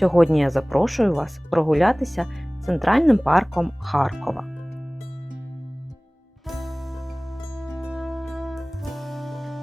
Сьогодні я запрошую вас прогулятися центральним парком Харкова.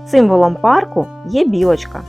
Символом парку є білочка,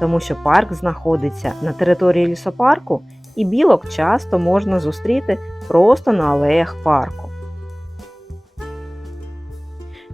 тому що парк знаходиться на території лісопарку, і білок часто можна зустріти просто на алеях парку.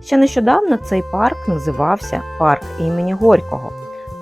Ще нещодавно цей парк називався Парк імені Горького,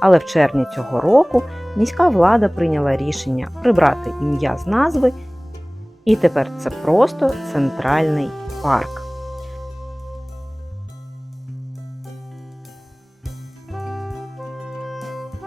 але в червні цього року міська влада прийняла рішення прибрати ім'я з назви, і тепер це просто центральний парк.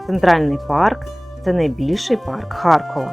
Центральний парк це найбільший парк Харкова.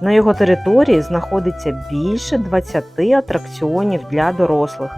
На його території знаходиться більше 20 атракціонів для дорослих,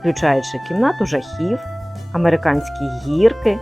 включаючи кімнату жахів, американські гірки,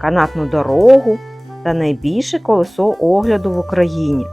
канатну дорогу та найбільше колесо огляду в Україні,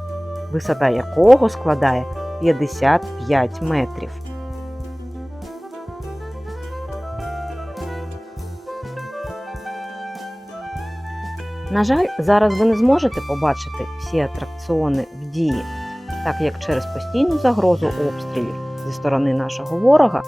висота якого складає 55 метрів. На жаль, зараз ви не зможете побачити всі атракціони в дії, так як через постійну загрозу обстрілів зі сторони нашого ворога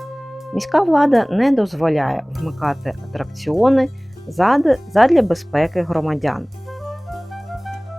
міська влада не дозволяє вмикати атракціони задля безпеки громадян.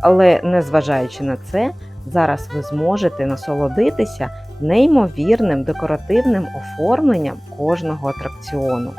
Але незважаючи на це, зараз ви зможете насолодитися неймовірним декоративним оформленням кожного атракціону.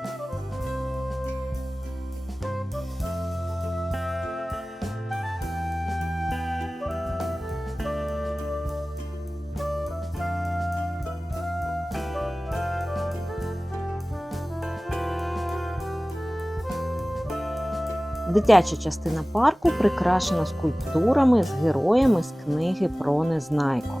Дитяча частина парку прикрашена скульптурами з героями з книги про Незнайко.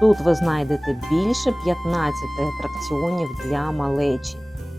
Тут ви знайдете більше 15 атракціонів для малечі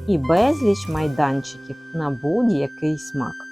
і безліч майданчиків на будь-який смак.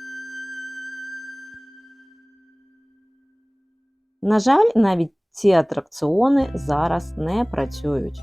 На жаль, навіть ці атракціони зараз не працюють.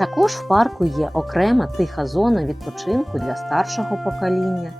Також в парку є окрема тиха зона відпочинку для старшого покоління,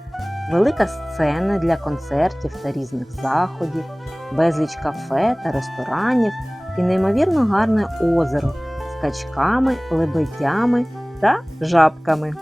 велика сцена для концертів та різних заходів, безліч кафе та ресторанів і неймовірно гарне озеро з качками, лебедями та жабками.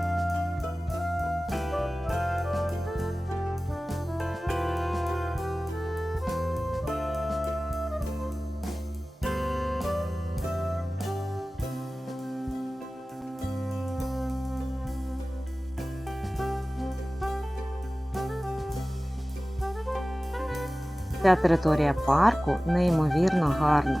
Ця територія парку неймовірно гарна.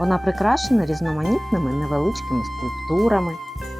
Вона прикрашена різноманітними невеличкими скульптурами,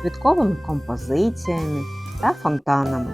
квітковими композиціями та фонтанами.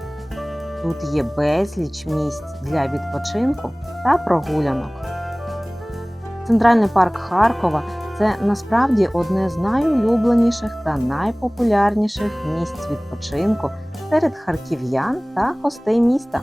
Тут є безліч місць для відпочинку та прогулянок. Центральний парк Харкова це насправді одне з найулюбленіших та найпопулярніших місць відпочинку серед харків'ян та гостей міста.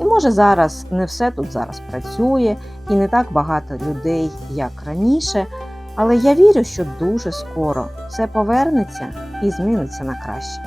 І може зараз не все тут зараз працює і не так багато людей, як раніше, але я вірю, що дуже скоро все повернеться і зміниться на краще.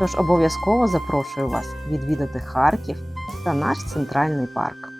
Тож обов'язково запрошую вас відвідати Харків та наш центральний парк.